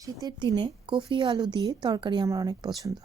শীতের দিনে কফি আলু দিয়ে তরকারি আমার অনেক পছন্দ।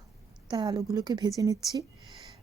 তাই আলুগুলোকে ভেজে নিচ্ছি।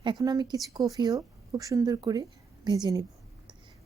এখন আমি কিছু কফিও খুব সুন্দর করে ভেজে নিব।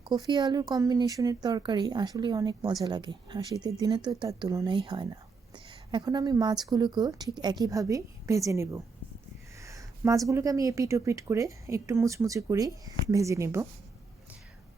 কফি আলুর কম্বিনেশনের তরকারি আসলে অনেক মজা লাগে আর শীতের দিনে তো তার তুলনাই হয় না। এখন আমি মাছগুলোকেও ঠিক একইভাবেই ভেজে নেব। মাছগুলোকে আমি এপিট ওপিট করে একটু মুচমুচে করেই ভেজে নেব।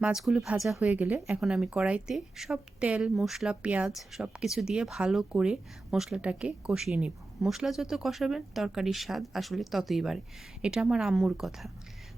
মাছগুলো ভাজা হয়ে গেলে এখন আমি কড়াইতে সব তেল, মশলা, পেঁয়াজ সব কিছু দিয়ে ভালো করে মশলাটাকে কষিয়ে নিব। মশলা যত কষাবেন তরকারির স্বাদ আসলে ততই বাড়ে। এটা আমার আম্মুর কথা।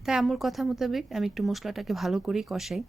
তাই আম্মুর কথা মোতাবেক আমি একটু মশলাটাকে ভালো করেই কষাই।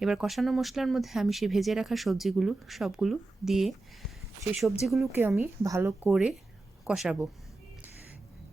এবার কষানো মশলার মধ্যে আমি সেই ভেজে রাখা সবজিগুলো, সবগুলো দিয়ে সেই সবজিগুলোকে আমি ভালো করে কষাবো।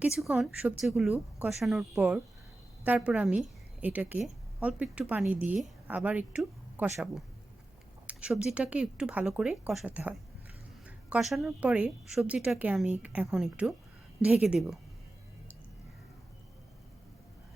কিছুক্ষণ সবজিগুলো কষানোর পর তারপর আমি এটাকে অল্প একটু পানি দিয়ে আবার একটু কষাবো। সবজিটাকে একটু ভালো করে কষাতে হয়। কষানোর পরে সবজিটাকে আমি এখন একটু ঢেকে দেব।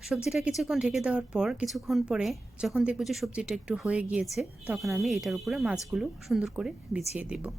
সবজিটা কিছুক্ষণ ঢেকে দেওয়ার পর কিছুক্ষণ পরে যখন দেখব যে সবজিটা একটু হয়ে গিয়েছে, তখন আমি এটার উপরে মাছগুলো সুন্দর করে বিছিয়ে দেব।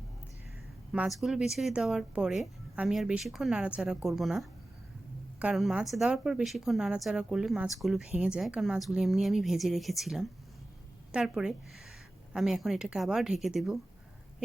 মাছগুলো বিছিয়ে দেওয়ার পরে আমি আর বেশিক্ষণ নাড়াচাড়া করব না। কারণ মাছ দেওয়ার পর বেশিক্ষণ নাড়াচাড়া করলে মাছগুলো ভেঙে যায়, কারণ মাছগুলো এমনি আমি ভেজে রেখেছিলাম। তারপরে আমি এখন এটাকে আবার ঢেকে দেব।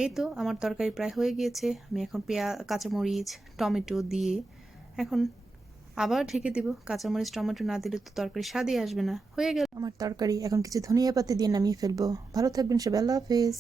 এই তো আমার তরকারি প্রায় হয়ে গিয়েছে। আমি এখন পেঁয়া, কাঁচামরিচ, টমেটো দিয়ে এখন আবার ঢেকে দেব। কাঁচামরিচ, টমেটো না দিলে তো তরকারি স্বাদই আসবে না। হয়ে গেল। আমার তরকারি, এখন কিছু ধনিয়া পাতি দিয়ে নামিয়ে ফেলব। ভালো থাকবেন সবাই, আল্লাহ হাফেজ।